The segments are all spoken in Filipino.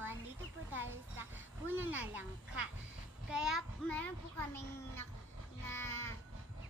po, andito po tayo sa puno na langka. Kaya meron po kaming na, na,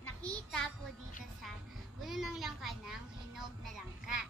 nakita po dito sa puno ng langka ng hinog na langka.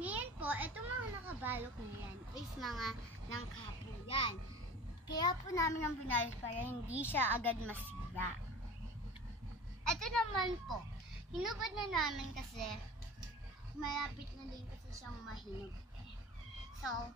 Ngayon po, itong mga nakabalok na is mga langka po yan. Kaya po namin ang binalis para hindi siya agad masira. Ito naman po, hinubad na namin kasi malapit na din kasi siyang mahinog. So,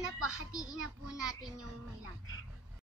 na po, hatiin na po natin yung langka.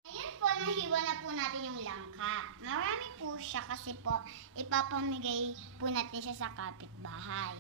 Ayan po, nahiwa na po natin yung langka. Marami po siya kasi po, ipapamigay po natin siya sa kapitbahay.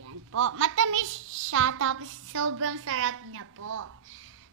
Yan po. Matamis siya, tapos sobrang sarap niya po.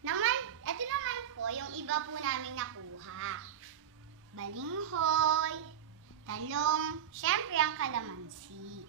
Naman, ito naman po, yung iba po namin nakuha. Balinghoy, talong, syempre ang kalamansi.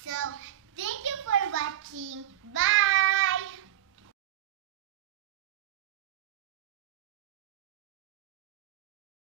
So, thank you for watching